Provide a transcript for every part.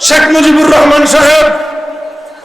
শেখ মুজিবুর রহমান সাহেব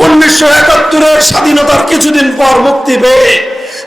উনিশশো একাত্তরের স্বাধীনতার কিছুদিন পর মুক্তি পেয়ে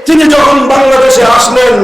তিনি যখন বাংলাদেশে আসলেন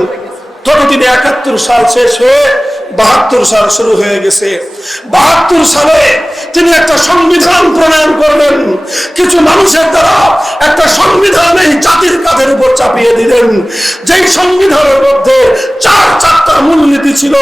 তিনি একাত্তর সাল শেষ হয়ে বাহাত্তর সাল শুরু হয়ে গেছে। বাহাত্তর সালে তিনি একটা সংবিধান প্রণয়ন করলেন। কিছু মানুষের দ্বারা একটা সংবিধান এই জাতির কাঁধের উপর চাপিয়ে দিলেন। যেই সংবিধানের মধ্যে চার চারটা মূলনীতি ছিল,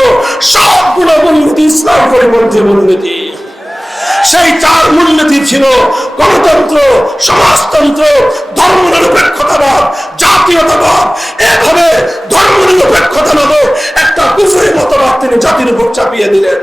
সবগুলো মূলনীতি ইসলাম পরিপন্থী মূলনীতি। সেই চার মূলনীতি ছিল গণতন্ত্র, সমাজতন্ত্র, ধর্মনিরপেক্ষতাবাদ, জাতীয়তাবাদ। এভাবে ধর্মনিরপেক্ষতা নামক একটা কুফুরি মতবাদ তিনি জাতির উপর চাপিয়ে দিলেন।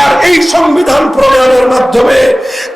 আর এই সংবিধান প্রণয়নের মাধ্যমে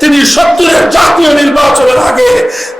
তিনি সত্তরের জাতীয় নির্বাচনের আগে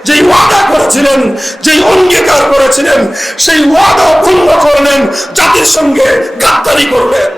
যেই ওয়াদা করেছিলেন, যেই অঙ্গীকার করেছিলেন, সেই ওয়াদা ভঙ্গ করলেন, জাতির সঙ্গে গাদ্দারি করলেন।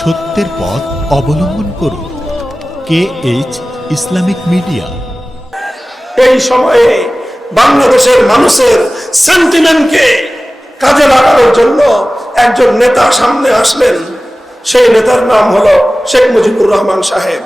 সত্যের পথ অবলম্বন করুন। কে এইচ ইসলামিক মিডিয়া এই সময়ে বাংলাদেশের মানুষের সেন্টিমেন্টকে কাজে লাগানোর জন্য একজন নেতা সামনে আসলেন। সেই নেতার নাম হলো শেখ মুজিবুর রহমান সাহেব।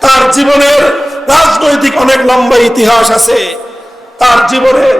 তার জীবনের রাজনৈতিক অনেক লম্বা ইতিহাস আছে। তার জীবনের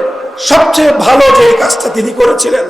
সবচেয়ে ভালো যে কাজটা তিনি করেছিলেন,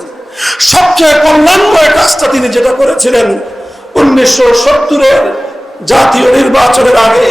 সবচেয়ে কল্যাণময় কাজটা তিনি যেটা করেছিলেন উনিশশো জাতীয় নির্বাচনের আগে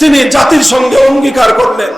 তিনি জাতির সঙ্গে অঙ্গীকার করলেন,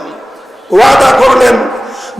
ওয়াদা করলেন,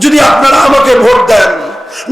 যদি আপনারা আমাকে ভোট দেন,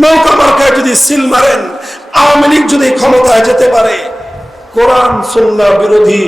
নৌকা মার্কায় যদি সিল মারেন, আওয়ামী লীগ যদি ক্ষমতায় যেতে পারে, কোরআন, সুন্নাহ বিরোধী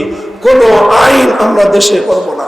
কোন আইন আমরা দেশে করব না।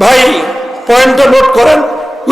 ভাই, পয়েন্টটা নোট করেন,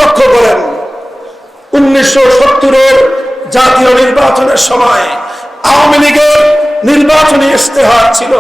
লক্ষ্য করেন, উনিশশো সত্তরের জাতীয় নির্বাচনের সময় আওয়ামী লীগের নির্বাচনী ইস্তেহার ছিল।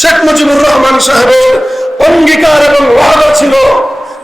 শেখ মুজিবুর রহমান সাহেবের অঙ্গীকার এবং ওয়াদা ছিল,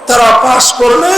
তারা পাশ করলে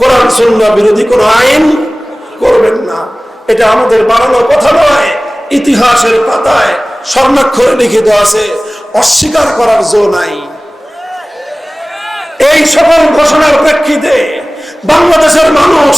কোরআন, সুন্নাহ বিরোধী কোন আইন করবেন না। এটা আমাদের বানানো কথা নয়, ইতিহাসের পাতায় স্বর্ণাক্ষরে লিখিত আছে, অস্বীকার করার জো নাই। এই সকল ঘোষণার প্রেক্ষিতে বাংলাদেশের মানুষ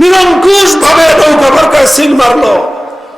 নিরঙ্কুশ ভাবে নৌকা মার্কায় সিল মারল।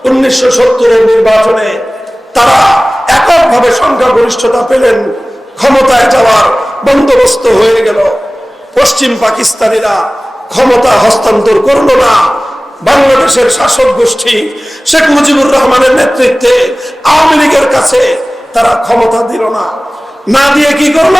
উনিশশো সত্তরের নির্বাচনে তারা এককভাবে সংখ্যাগরিষ্ঠতা পেলেন, ক্ষমতায় যাওয়ার বন্দোবস্ত হয়ে গেল। পশ্চিম পাকিস্তানিরা ক্ষমতা হস্তান্তর করল না। বাংলাদেশের শাসক গোষ্ঠী শেখ মুজিবুর রহমানের নেতৃত্বে আওয়ামী লীগের কাছে তারা ক্ষমতা দিল না। না দিয়ে কি করল?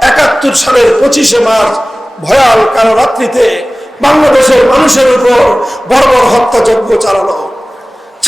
একাত্তর সালের পঁচিশে মার্চ ভয়াল কালো রাত্রিতে বাংলাদেশের মানুষের উপর বর্বর হত্যাযজ্ঞ চালানো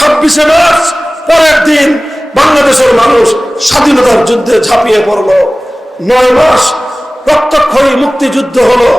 ছাব্বিশে মার্চ, পরের দিন বাংলাদেশের মানুষ স্বাধীনতার যুদ্ধে ঝাঁপিয়ে পড়ল। নয় মাস রক্তক্ষয়ী মুক্তিযুদ্ধ হলো।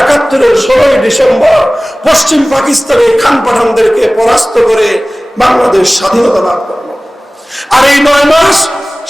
একাত্তরের ষোলোই ডিসেম্বর পশ্চিম পাকিস্তানে খান পাঠানদেরকে পরাস্ত করে বাংলাদেশ স্বাধীনতা লাভ করল। আর এই নয় মাস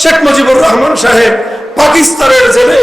শেখ মুজিবুর রহমান সাহেব পাকিস্তানের জেলে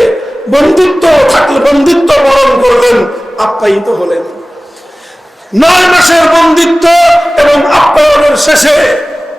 বন্ধুত্ব থাকলে বন্ধুত্ব বরণ করলেন আপ্যায়িত হলেন। নয় মাসের বন্দিত্ব এবং আপ্যায়নের শেষে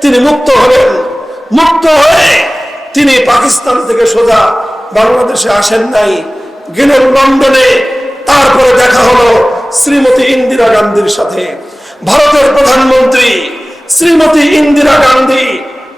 তিনি মুক্ত হলেন। মুক্ত হয়ে তিনি পাকিস্তান থেকে সোজা বাংলাদেশে আসেন নাই। গেলেন লন্ডনে, তারপরে দেখা হলো শ্রীমতী ইন্দিরা গান্ধীর সাথে। ভারতের প্রধানমন্ত্রী শ্রীমতী ইন্দিরা গান্ধী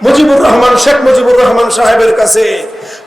মুজিবুর রহমান, শেখ মুজিবুর রহমান সাহেবের কাছে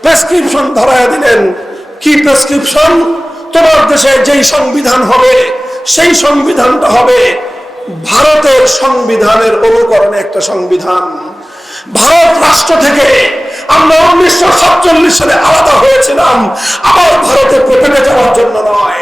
প্রেসক্রিপশন ধরায় দিলেন। কি প্রেসক্রিপশন? তোমার দেশে যেই সংবিধান হবে সেই সংবিধানটা হবে ভারতের সংবিধানের অনুকরণে একটা সংবিধান। ভারত রাষ্ট্র থেকে আমরা উনিশশো সাতচল্লিশ সালে আলাদা হয়েছিলাম, আবার ভারতে প্রথমে যাওয়ার জন্য নয়।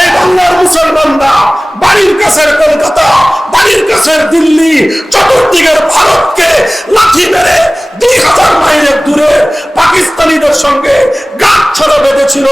এই বাংলার মুসলমানরা বাড়ির কাছের কলকাতা, বাড়ির কাছের দিল্লি, চতুর্দিকের ভারতকে লাঠি মেরে দুই হাজার মাইলের দূরে পাকিস্তানিদের সঙ্গে গাছ ছড়া বেঁধেছিল।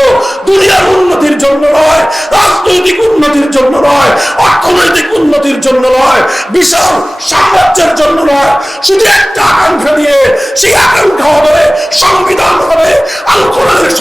দুনিয়ার উন্নতির জন্য নয়, রাজনৈতিক উন্নতির জন্য নয়, অর্থনৈতিক উন্নতির জন্য নয়, বিশাল সাম্রাজ্যের জন্য নয়। শুধু একটা আকাঙ্ক্ষা দিয়ে সেই আকাঙ্ক্ষা হবে, সংবিধান হবে আল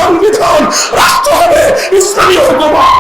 সংবিধান, রাষ্ট্র হবে, ইসলামী হুকুমত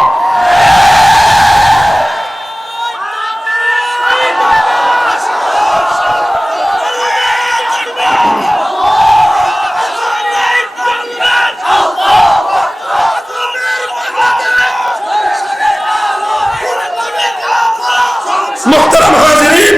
মোহতারাম হাজিরিন,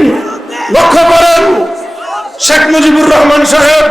লক্ষ্য করেন শেখ মুজিবুর রহমান সাহেব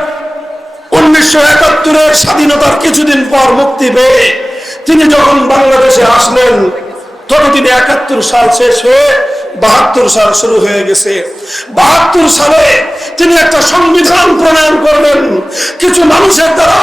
উনিশশো একাত্তরের স্বাধীনতার কিছুদিন পর মুক্তি পেয়ে তিনি যখন বাংলাদেশে আসলেন, তখন তিনি একাত্তর সাল শেষ হয়ে বাহাত্তর সাল শুরু হয়ে গেছে। বাহাত্তর সালে তিনি একটা সংবিধান প্রণয়ন করলেন। কিছু মানুষের দ্বারা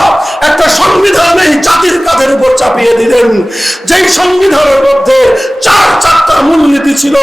একটা সংবিধান এই জাতির কাঁধের উপর চাপিয়ে দিলেন। যেই সংবিধানের মধ্যে চার চারটা মূলনীতি ছিল,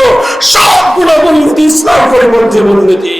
সবগুলো মূলনীতি ইসলাম পরিপন্থী মূলনীতি।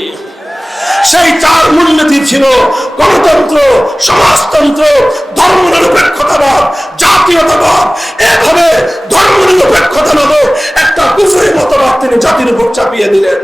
সেই চার মূলনীতি ছিল গণতন্ত্র, সমাজতন্ত্র, ধর্মনিরপেক্ষতাবাদ, জাতীয়তাবাদ। এভাবে ধর্মনিরপেক্ষতা নামক একটা কুফুরি মতবাদ তিনি জাতির উপর চাপিয়ে দিলেন।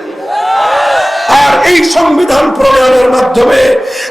আর এই সংবিধান প্রণয়নের মাধ্যমে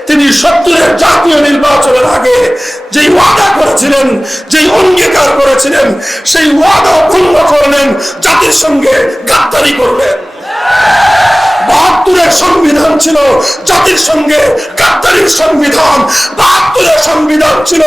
তিনি সত্তরের জাতীয় নির্বাচনের আগে যেই ওয়াদা করেছিলেন, যেই অঙ্গীকার করেছিলেন, সেই ওয়াদা পূর্ণ করলেন, জাতির সঙ্গে গাদ্দারি করলেন। বাহাত্তরের সংবিধান ছিল জাতির সঙ্গে গাদ্দারির সংবিধান। বাহাত্তরের সংবিধান ছিল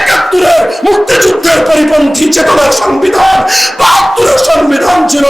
একাত্তরের মুক্তিযুদ্ধের পরিপন্থী চেতনার সংবিধান। বাহাত্তরের সংবিধান ছিল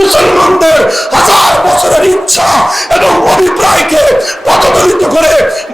মুসলমানদের হাজার বছরের ইচ্ছা এবং অভিপ্রায়কে পথদলিত করে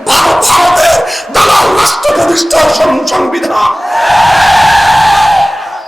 ভারত ভারতের দালাল রাষ্ট্র প্রতিষ্ঠার সংবিধান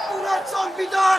পুরো সংবিধান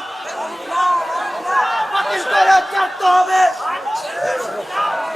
বাতিল করে ছাড়তে হবে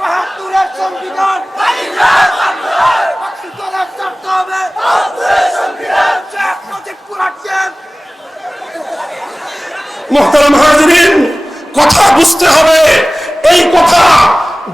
বাহাত্তরের সংবিধান। কথা বুঝতে হবে। এই কথা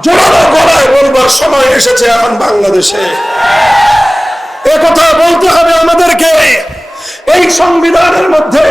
জোরালো গলায় বলবার সময় এসেছে এখন বাংলাদেশে। কথা বলতে হবে আমাদেরকে। এই সংবিধানের মধ্যে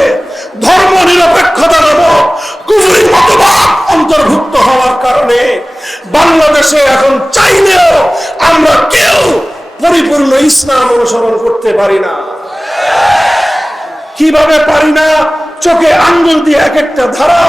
ধর্ম নিরপেক্ষতা নামক কুফরি মতবাদ অন্তর্ভুক্ত হওয়ার কারণে বাংলাদেশে এখন চাইলেও আমরা কেউ পরিপূর্ণ ইসলাম অনুসরণ করতে পারি না। কীভাবে পারি না? চোখে আঙ্গুল দিয়ে এক একটা ধারা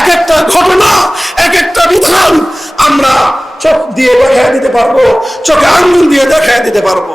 এক একটা ঘটনা এক একটা বিধান আমরা চোখ দিয়ে দেখা দিতে পারব, চোখে আঙ্গুল দিয়ে দেখা দিতে পারব।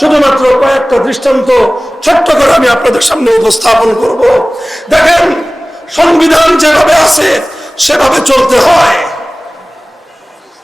শুধুমাত্র কয়েকটা দৃষ্টান্ত ছোট্ট করে আমি আপনাদের সামনে উপস্থাপন করব। দেখেন, সংবিধান যেভাবে আছে, সেভাবে চলতে হয়।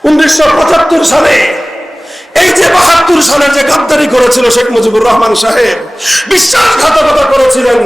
উনিশশো পঁচাত্তর সালে, এই যে বাহাত্তর সালে যে গাদ্দারি করেছিল শেখ মুজিবুর রহমান সাহেব, বিশ্বাসঘাতকতা করেছিলেন,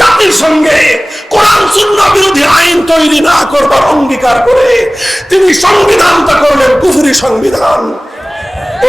জাতির সঙ্গে বিরোধী আইন তৈরি না করবার অঙ্গীকার করে তিনি সংবিধানটা করলেন, কুফুরি সংবিধান।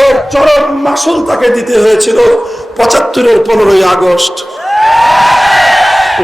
এর চরম মাসুল তাকে দিতে হয়েছিল পঁচাত্তরের পনেরোই আগস্ট।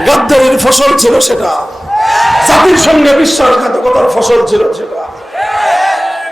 গাদ্দারির ফসল ছিল সেটা। জাতির সঙ্গে বিশ্বাসঘাতকতার ফসল ছিল সেটা।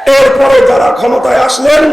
এরপরে যারা ক্ষমতায় আসলেন,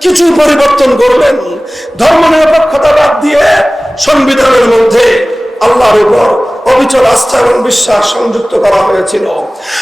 কিছু পরিবর্তন করলেন। ধর্ম নিরপেক্ষতা বাদ দিয়ে সংবিধানের মধ্যে আল্লাহর উপর অবিচল আস্থা এবং বিশ্বাস সংযুক্ত করা হয়েছিল।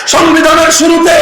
সংবিধানের শুরুতে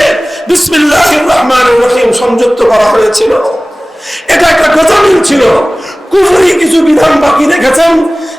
সংযুক্ত করা হয়েছিল। এটা একটা গজামিল ছিল। কুফরি কিছু বিধান বাকি রেখেছেন।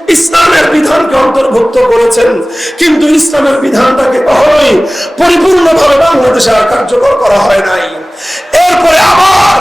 ইসলামের বিধানকে অন্তর্ভুক্ত করেছেন। কিন্তু ইসলামের বিধানটাকে কখনোই পরিপূর্ণভাবে বাংলাদেশে কার্যকর করা হয় নাই। এরপরে আবার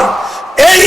এই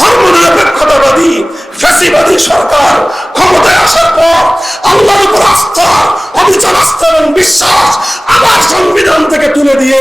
ধর্ম নিরপেক্ষতাবাদী ফ্যাসিবাদী সরকার ক্ষমতায় আসার পর আল্লাহর উপর আস্থা অবিচল আস্থা এবং বিশ্বাস আবার সংবিধান থেকে তুলে দিয়ে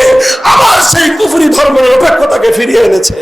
আবার সেই কুফরি ধর্ম নিরপেক্ষতাকে ফিরিয়ে এনেছে।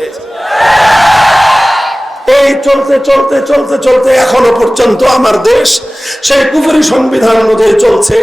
এই চলতে চলতে চলতে চলতে এখনও পর্যন্ত আমার দেশ সেই কুফরি সংবিধান অনুযায়ী চলছে।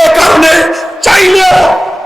এ কারণে চাইলেও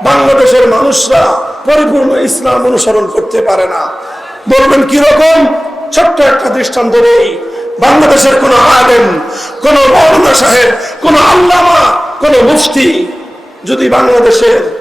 বাংলাদেশের মানুষরা পরিপূর্ণ ইসলাম অনুসরণ করতে পারে না। বলবেন কীরকম? ছোট্ট একটা দৃষ্টান্ত নেই বাংলাদেশের কোন আলেম, কোন মৌলানা সাহেব, কোন আল্লামা, কোন মুফতি যদি বাংলাদেশের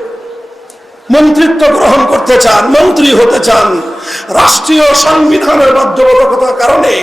মন্ত্রিত্ব গ্রহণ করতে চান, মন্ত্রী হতে চান, রাষ্ট্রীয় সংবিধানের বাধ্যবাধকতার কারণে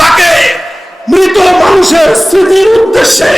তাকে মৃত মানুষের স্মৃতির উদ্দেশ্যে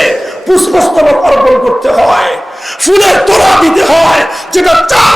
পুষ্পস্তবক অর্পণ করতে হয়, ফুলের তোলা দিতে হয়, যেটা চার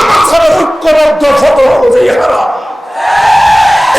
ঐক্যবদ্ধ অনুযায়ী হারাম।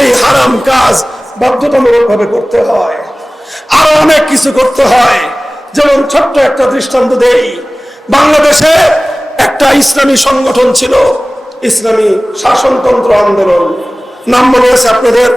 এই হারাম কাজ বাধ্যতামূলক ভাবে করতে হয়। আরও অনেক কিছু করতে হয়। যেমন ছোট্ট একটা দৃষ্টান্ত দেই, বাংলাদেশে একটা ইসলামী সংগঠন ছিল, ইসলামী শাসনতন্ত্র আন্দোলন। নাম মনে আছে আপনাদের?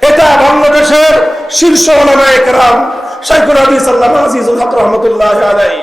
এটা বাংলাদেশের শীর্ষ ওলামায়ে কেরাম শাইখুল হাদিস আল্লামা আজিজুল হক রহমতুল্লাহ আলাই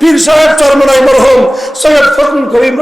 পীর সাহেব চরমনাই মরহুম করিম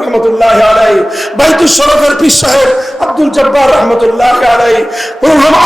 সাহেব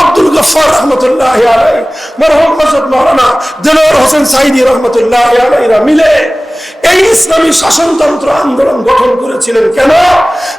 আব্দুল গফার হোসেন সাইদি রহমতুল্লাহ মিলে এই ইসলামী শাসনতন্ত্র আন্দোলন গঠন করেছিলেন কেন?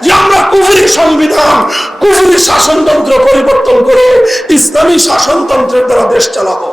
যে আমরা কুফুরি সংবিধান, কুফুরি শাসনতন্ত্র পরিবর্তন করে ইসলামী শাসনতন্ত্রের দ্বারা দেশ চালাবো।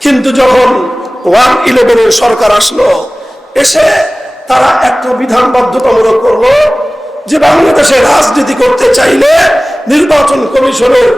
কিন্তু যখন ওয়ান ইলেভেনের সরকার আসলো, এসে তারা একটা বিধান বাধ্যতামূলক করল যে বাংলাদেশে রাজনীতি করতে চাইলে নির্বাচন কমিশনের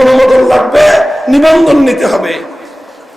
অনুমোদন লাগবে, নিবন্ধন নিতে হবে।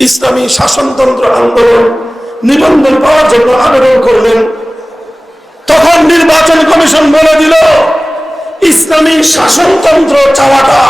ইসলামী শাসনতন্ত্র আন্দোলন নিবন্ধন পাওয়ার জন্য আবেদন করলেন। তখন নির্বাচন কমিশন বলে দিল, ইসলামী শাসনতন্ত্র চাওয়াটা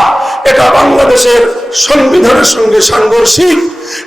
এটা বাংলাদেশের সংবিধানের সঙ্গে সাংঘর্ষিক।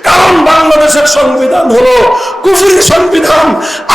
কারণ বাংলাদেশের সংবিধান হলো কুফুরি সংবিধান।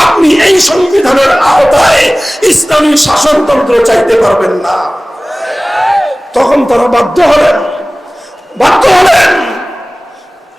আপনি এই সংবিধানের আওতায় ইসলামী শাসনতন্ত্র চাইতে পারবেন না। তখন তারা বাধ্য হলেন বাধ্য হলেন,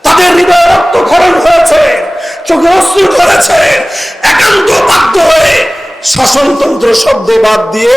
তাদের হৃদয় রক্তক্ষরণ হয়েছে। চোখে অশ্রু ধরেছে। একান্ত বাধ্য হয়ে শাসনতন্ত্র শব্দ বাদ দিয়ে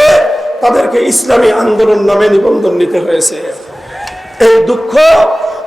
তাদেরকে ইসলামী আন্দোলন নামে নিবন্ধন নিতে হয়েছে। এই দুঃখ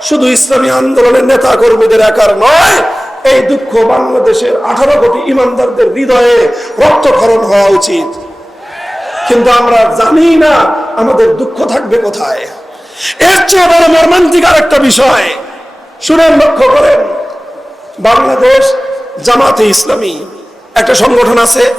শুধু ইসলামী আন্দোলনের নেতা কর্মীদের একার নয়, এই দুঃখ বাংলাদেশের আঠারো কোটি ইমানদারদের হৃদয়ে রক্তক্ষরণ হওয়া উচিত। কিন্তু আমরা জানি না আমাদের দুঃখ থাকবে কোথায়। এর চেয়ে বড় মর্মান্তিক আরেকটা বিষয়, শুনেন, লক্ষ্য করেন। বাংলাদেশ জামাতে ইসলামী একটা সংগঠন আছে।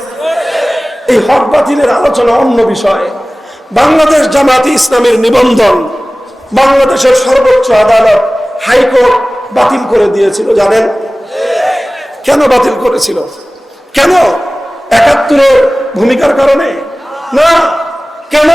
এই হক বাতিলের আলোচনা অন্য বিষয়। বাংলাদেশ জামাতে ইসলামের নিবন্ধন বাংলাদেশের সর্বোচ্চ আদালত হাইকোর্ট বাতিল করে দিয়েছিল, জানেন? কেন বাতিল করেছিল? কেন? একাত্তরের ভূমিকার কারণে? না। কেন?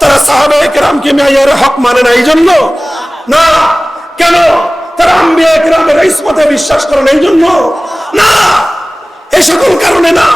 তারা সাহাবে কেরামকে মেয়ারে হক মানে না এই জন্য না। কেন? তারা আম্বিয়া কেরামের ইসমতে বিশ্বাস করে না এই জন্য। না, এই সকল কারণে না।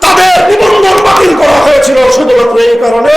তাদের নিবন্ধন বাতিল করা হয়েছিল শুধুমাত্র এই কারণে।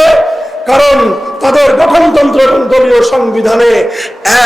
কারণ তাদের গঠনতন্ত্র এবং দলীয় সংবিধানে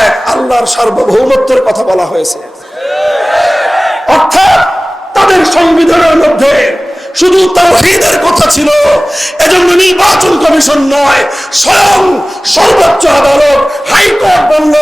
এক আল্লাহর সার্বভৌমত্বের কথা বলা হয়েছে। অর্থাৎ তাদের সংবিধানের মধ্যে শুধু তাওহীদের কথা ছিল। এজন্য নির্বাচন কমিশন নয়, স্বয়ং সর্বোচ্চ আদালত, হাইকোর্ট বলল,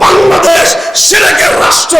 বাংলাদেশ সিরেকের রাষ্ট্র,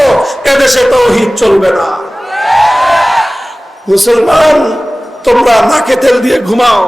এদেশে তৌহিদ চলবে না। মুসলমান, তোমরা নাকে তেল দিয়ে ঘুমাও।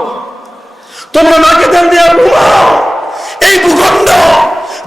তোমরা নাকে তেল দিয়ে ঘুমাও। এই ভূখণ্ড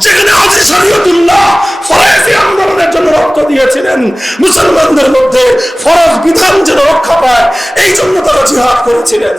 যেখানে আজি শরীয়তুল্লাহ ফরাজি আন্দোলনের জন্য রক্ত দিয়েছিলেন। মুসলমানদের মধ্যে ফরজ বিধান যেন রক্ষা পায়, এই জন্য তারা জিহাদ করেছিলেন।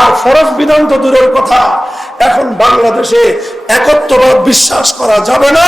আর ফরজ বিধান তো দূরের কথা, এখন বাংলাদেশে একত্ববাদ বিশ্বাস করা যাবে না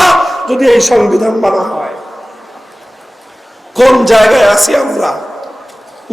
যদি এই সংবিধান মানা হয়। কোন জায়গায় আছি আমরা?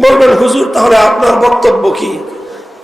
বলবেন, হুজুর, তাহলে আপনার বক্তব্য কি?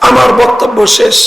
আমার বক্তব্য শেষ।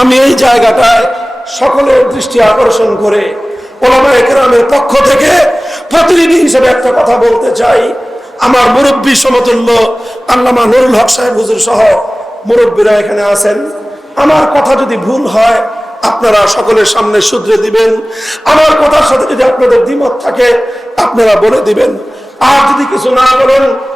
আমি এই জায়গাটায় সকলের দৃষ্টি আকর্ষণ করে ওলামা একরামের পক্ষ থেকে প্রতিনিধি হিসেবে একটা কথা বলতে চাই। আমার মুরব্বী সমতুল্য আল্লামা নুরুল হক সাহেব হুজুর সহ মুরব্বীরা এখানে আছেন। আমার কথা যদি ভুল হয়, আপনারা সকলের সামনে শুধরে দিবেন। আমার কথার সাথে যদি আপনাদের দ্বিমত থাকে, আপনারা বলে দিবেন। আর যদি কিছু না বলেন,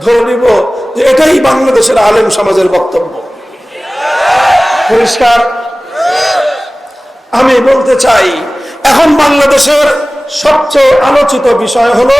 ধরে নিব যে এটাই বাংলাদেশের আলেম সমাজের বক্তব্য। পরিষ্কার। আমি বলতে চাই, এখন বাংলাদেশের সবচেয়ে আলোচিত বিষয় হলো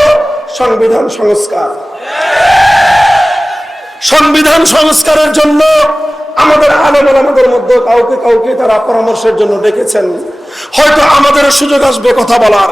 সংবিধান সংস্কার। সংবিধান সংস্কারের জন্য আমাদের আলেম আমাদের মধ্যে কাউকে কাউকে তারা পরামর্শের জন্য ডেকেছেন। হয়তো আমাদের সুযোগ আসবে কথা বলার।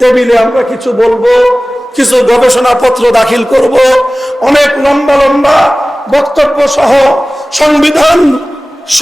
টেবিলে আমরা কিছু বলব, কিছু গবেষণা পত্র দাখিল করব, অনেক লম্বা লম্বা বক্তব্য সহ সংবিধান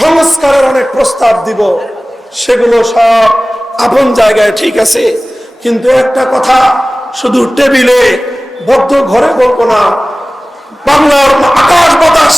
সংস্কারের অনেক প্রস্তাব দিব। সেগুলো সব আপন জায়গায় ঠিক আছে। কিন্তু একটা কথা, শুধু টেবিলে বদ্ধ ঘরে বলব না, বাংলার আকাশ বাতাস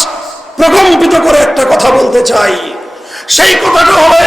প্রকম্পিত করে একটা কথা বলতে চাই। সেই কথাটা হবে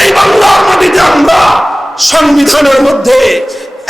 এই বাংলার মাটিতে আমরা সংবিধানের মধ্যে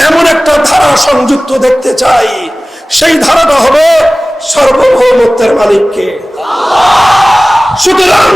এমন একটা ধারা সংযুক্ত দেখতে চাই। সেই ধারাটা হবে সর্বভৌমত্বের মালিককে। সুতরাং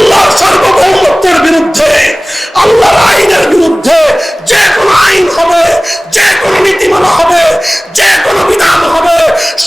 আল্লাহর সার্বভৌমত্বের বিরুদ্ধে, আল্লাহর আইনের বিরুদ্ধে যে কোনো আইন হবে যে কোনো নীতিমালা হবে যে কোনো বিধান হবে,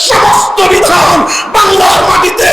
সমস্ত বিধান বাংলার মাটিতে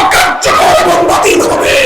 অকার্যকর এবং বাতিল হবে।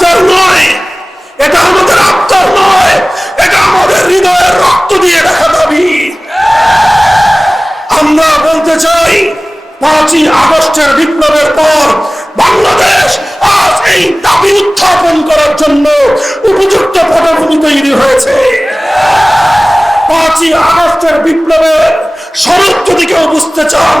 বুঝতে চান,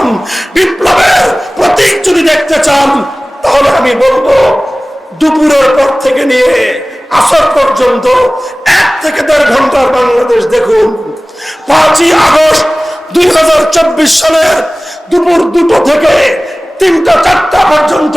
বিপ্লবের প্রতীক যদি দেখতে চান, তাহলে আমি বলব, দুপুরের পর থেকে নিয়ে আসর পর্যন্ত এক থেকে দেড় ঘণ্টার বাংলাদেশ দেখুন। পাঁচই আগস্ট দুই সালের দুপুর দুটো থেকে তিনটা, চারটা পর্যন্ত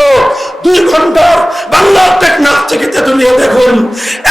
দুই ঘণ্টার বাংলা টেকনাফ থেকে তেতুলিয়ে দেখুন।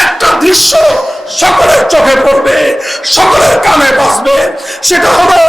একটা দৃশ্য সকলের চোখে পড়বে, সকলের কানে বাসবে সেটা হলো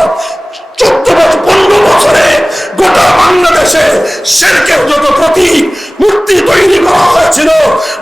মূর্তি তৈরি করা হয়েছিল,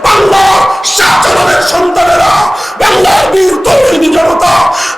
বাংলার শাহজালালের সন্তানেরা, বাংলার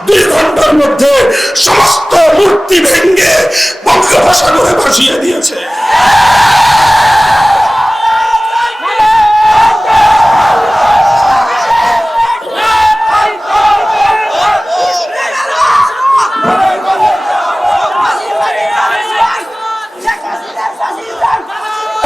দুই ঘণ্টার মধ্যে সমস্ত মূর্তি ভেঙ্গে বঙ্গোপসাগরে ভাসিয়ে দিয়েছে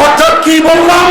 অর্থাৎ কি বললাম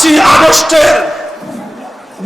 পাঁচই আগস্টের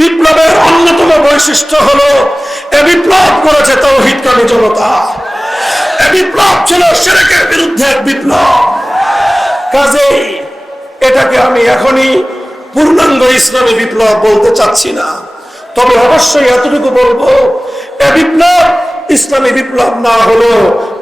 বিপ্লবের অন্যতম বৈশিষ্ট্য হলো, এ বিপ্লব করেছে তৌহিদকামী জনতা। এ বিপ্লব ছিল সেরেকের বিরুদ্ধে বিপ্লব। কাজেই এটাকে আমি এখনই পূর্ণাঙ্গ ইসলামী বিপ্লব বলতে চাচ্ছি না। তবে অবশ্যই এতটুকু বলব, এ বিপ্লব ইসলামী বিপ্লব না হলো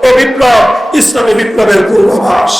এ বিপ্লব ইসলামী বিপ্লবের পূর্বাভাস।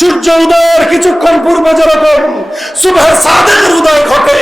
সূর্য উদয়ের কিছুক্ষণ পূর্বে যেরকম সুবহ সাদেকের উদয় ঘটে,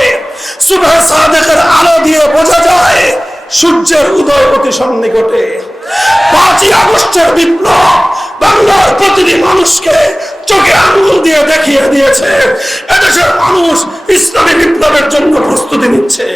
সুবহ সাদেকের আলো দিয়ে বোঝা যায় সূর্যের উদয় অতি সন্নিকটে। পাঁচই আগস্টের বিপ্লব বাংলার প্রতিটি মানুষকে চোখে আঙুল দিয়ে দেখিয়ে দিয়েছে। এদেশের মানুষ ইসলামী বিপ্লবের জন্য প্রস্তুতি নিচ্ছে।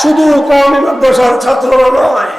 শুধু কওমি মাদ্রাসার ছাত্ররা নয়,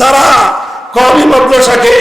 যারা কওমি মাদ্রাসাকে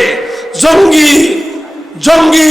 জঙ্গি জঙ্গি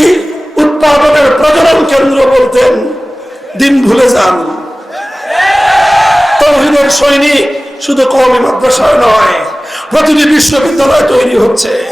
উৎপাদনের প্রজনন কেন্দ্র বলতেন, দিন ভুলে যান। তৌহিদের সৈনিক শুধু কওমি মাদ্রাসায় নয়, প্রতিটি বিশ্ববিদ্যালয় তৈরি হচ্ছে।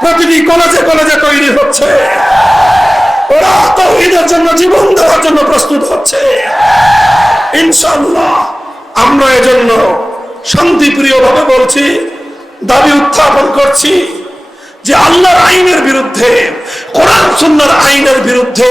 প্রতিটি কলেজে কলেজে তৈরি হচ্ছে। ওরা তৌহিদের জন্য জীবন দেওয়ার জন্য প্রস্তুত হচ্ছে। ইনশাল্লাহ আমরা এজন্য শান্তিপ্রিয় ভাবে বলছি, দাবি উত্থাপন করছি। যে আল্লাহর আইনের বিরুদ্ধে, কোরআন সুন্নার আইনের বিরুদ্ধে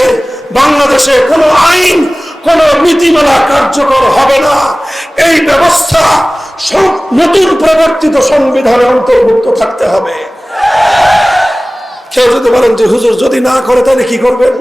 বাংলাদেশে কোনো আইন, কোন নীতিমালা কার্যকর হবে না। এই ব্যবস্থা নতুন প্রবর্তিত সংবিধানে অন্তর্ভুক্ত থাকতে হবে। কেউ যদি বলেন যে হুজুর যদি না করে, তাহলে কি করবেন?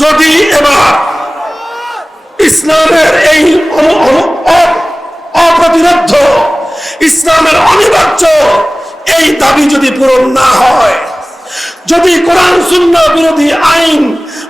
যদি এবার ইসলামের এই অপ্রতিরোধ ইসলামের অনিবার্য এই দাবি যদি পূরণ না হয়, যদি কোরআন শূন্য বিরোধী আইন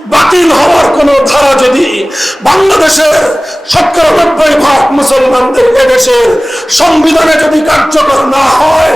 বাতিল হওয়ার কোন ধারা যদি বাংলাদেশের শতকরা নব্বই ভাগ মুসলমানদের এদেশের সংবিধানে যদি কার্যকর না হয়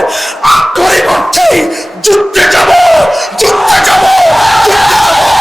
আক্ষরিক অর্থেই যুদ্ধে যাব যুদ্ধে যাব যুদ্ধে যাব।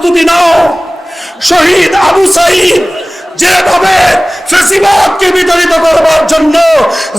প্রস্তুতি নাও। শহীদ আবু সাইদ যেভাবে ফেসিবাদকে বিতাড়িত করবার জন্য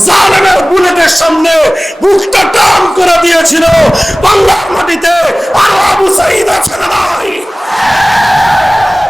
জালেমের বুলেটের সামনে বুকটা টান করে দিয়েছিল, বাংলার মাটিতে আর আবু সাইদ আছে না নাই?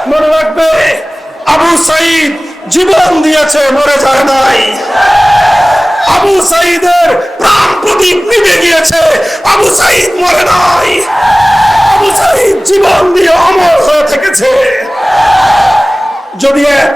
মনে রাখবে, আবু সাইদ জীবন দিয়েছে, মরে যায় নাই। আবু সাইদের প্রাণ প্রদীপ নিভে গিয়েছে, আবু সাইদ মরে নাই। জীবন দিয়ে অমর হয়ে থেকেছে। যদি এক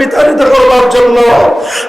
বিতাড়িত করবার জন্য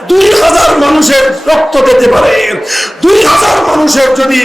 দুই হাজার মানুষের রক্ত পারে। দুই হাজার মানুষের যদি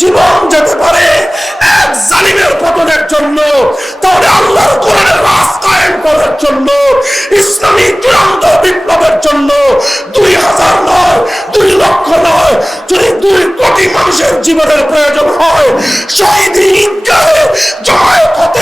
জীবন যেতে পারে এক জালিমের পতনের জন্য, তাহলে আল্লাহর কোরআনের রাজ কায়েম করার জন্য, ইসলামী চূড়ান্ত বিপ্লবের জন্য দুই হাজার নয়, দুই লক্ষ নয়, যদি দুই কোটি মানুষের জীবনের প্রয়োজন হয়, শহীদ ঈদগাহে জয় হতে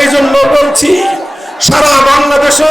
এই জন্য বলছি, সারা বাংলাদেশে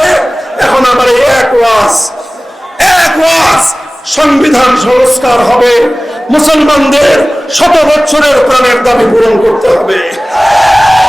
এখন আমার এক ওয়াজ এক ওয়াজ সংবিধান সংস্কার হবে। মুসলমানদের শত বছরের প্রাণের দাবি পূরণ করতে হবে।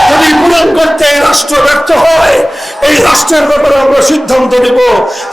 যদি পূরণ করতে এই রাষ্ট্র ব্যর্থ হয়, এই রাষ্ট্রের ব্যাপারে আমরা সিদ্ধান্ত নিব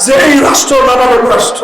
যে এই রাষ্ট্র নাবালক রাষ্ট্র।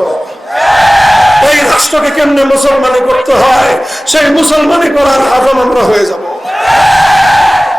এই রাষ্ট্রকে কেমনে মুসলমানি করতে হয়, সেই মুসলমানি করার হাজম আমরা হয়ে যাব।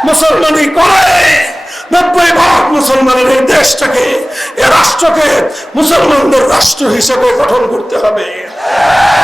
মুসলমানি করে। নব্বই ভাগ মুসলমানের এই দেশটাকে, এ রাষ্ট্রকে মুসলমানদের রাষ্ট্র হিসেবে গঠন করতে হবে।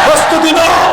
প্রস্তুতি নাও,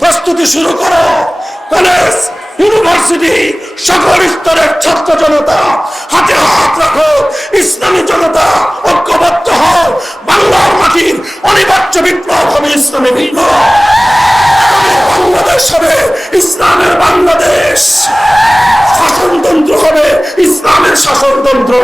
প্রস্তুতি শুরু করো। কলেজ, ইউনিভার্সিটি, সকল স্তরের ছাত্র জনতা, হাতে হাত রাখো, ইসলামী জনতা ঐক্যবদ্ধ হও, বাংলার মাটির অনিবার্য বিপ্লব হবে ইসলামী বিপ্লব। বাংলাদেশ হবে ইসলামের বাংলাদেশ। শাসনতন্ত্র হবে ইসলামের শাসনতন্ত্র।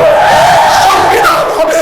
সংবিধান হবে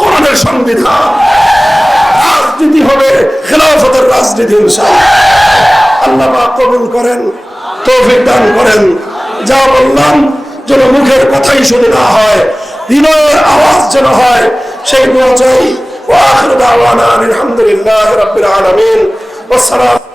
কোরআনের সংবিধান। রাজনীতি হবে খেলাফতের রাজনীতি আল্লাহ কবুল করেন, তৌফিক দান করেন। যা বললাম যেন মুখের কথাই শুধু না হয়, হৃদয়ের আওয়াজ যেন হয়, সেই দোয়া চাই। ওয়া আখিরু দাওয়ানা আলহামদুলিল্লাহি রাব্বিল আলামিন। ওয়াসসালাম